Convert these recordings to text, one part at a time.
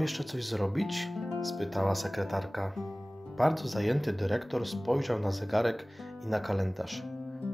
jeszcze coś zrobić? spytała sekretarka. Bardzo zajęty dyrektor spojrzał na zegarek i na kalendarz.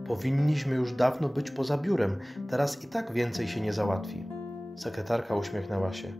Powinniśmy już dawno być poza biurem, teraz i tak więcej się nie załatwi. Sekretarka uśmiechnęła się.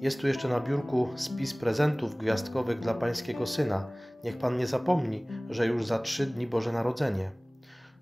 Jest tu jeszcze na biurku spis prezentów gwiazdkowych dla pańskiego syna. Niech pan nie zapomni, że już za trzy dni Boże Narodzenie.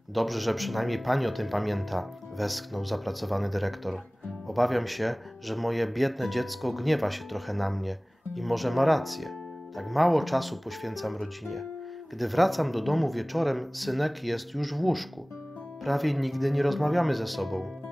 Dobrze, że przynajmniej pani o tym pamięta, westchnął zapracowany dyrektor. Obawiam się, że moje biedne dziecko gniewa się trochę na mnie i może ma rację. Tak mało czasu poświęcam rodzinie. Gdy wracam do domu wieczorem, synek jest już w łóżku. Prawie nigdy nie rozmawiamy ze sobą.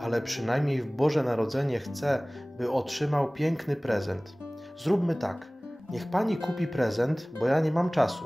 Ale przynajmniej w Boże Narodzenie chcę, by otrzymał piękny prezent. Zróbmy tak. Niech pani kupi prezent, bo ja nie mam czasu.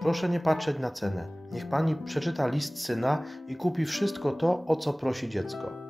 Proszę nie patrzeć na cenę. Niech pani przeczyta list syna i kupi wszystko to, o co prosi dziecko.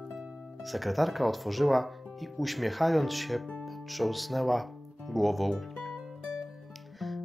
Sekretarka otworzyła i uśmiechając się, potrząsnęła głową.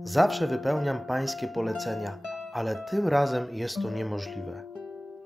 Zawsze wypełniam pańskie polecenia, ale tym razem jest to niemożliwe.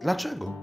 Dlaczego?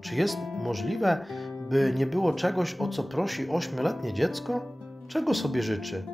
Czy jest możliwe, by nie było czegoś, o co prosi ośmioletnie dziecko? Czego sobie życzy?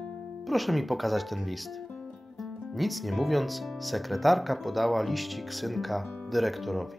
Proszę mi pokazać ten list. Nic nie mówiąc, sekretarka podała liścik synka dyrektorowi.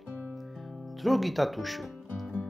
Drogi tatusiu,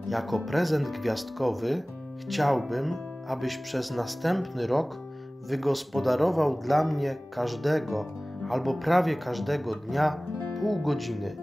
jako prezent gwiazdkowy chciałbym, abyś przez następny rok wygospodarował dla mnie każdego albo prawie każdego dnia pół godziny,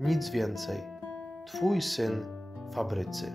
nic więcej. Twój syn Fabrycy.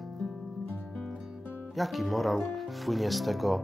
Jaki morał płynie z tego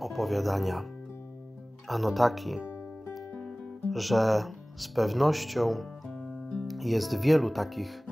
opowiadania? Ano taki, że z pewnością jest wielu takich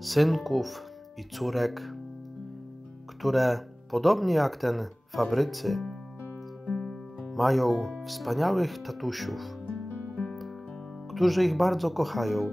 synków i córek, które podobnie jak ten fabrycy mają wspaniałych tatusiów, którzy ich bardzo kochają,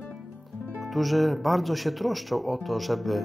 którzy bardzo się troszczą o to, żeby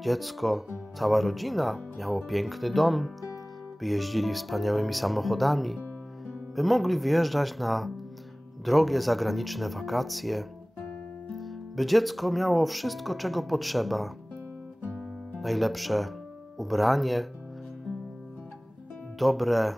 dziecko, cała rodzina miało piękny dom, by jeździli wspaniałymi samochodami, by mogli wyjeżdżać na drogie zagraniczne wakacje, by dziecko miało wszystko, czego potrzeba. Najlepsze ubranie, dobre y,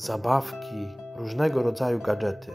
zabawki, różnego rodzaju gadżety.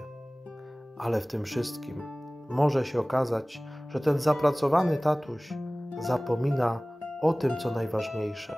Ale w tym wszystkim może się okazać, że ten zapracowany tatuś zapomina o tym, co najważniejsze.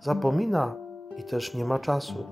Zapomina i też nie ma czasu.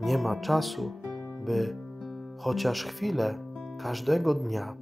Nie ma czasu, by chociaż chwilę każdego dnia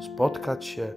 spotkać się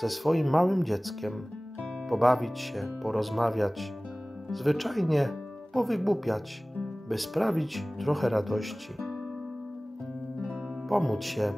ze swoim małym dzieckiem, pobawić się, porozmawiać, zwyczajnie powygłupiać, by sprawić trochę radości. Pomóc się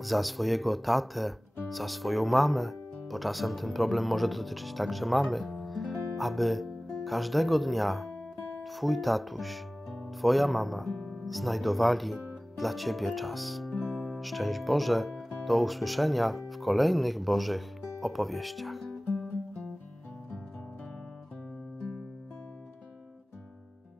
za swojego tatę, za swoją mamę, bo czasem ten problem może dotyczyć także mamy, aby każdego dnia Twój tatuś, Twoja mama znajdowali dla Ciebie czas. Szczęść Boże, do usłyszenia w kolejnych Bożych opowieściach.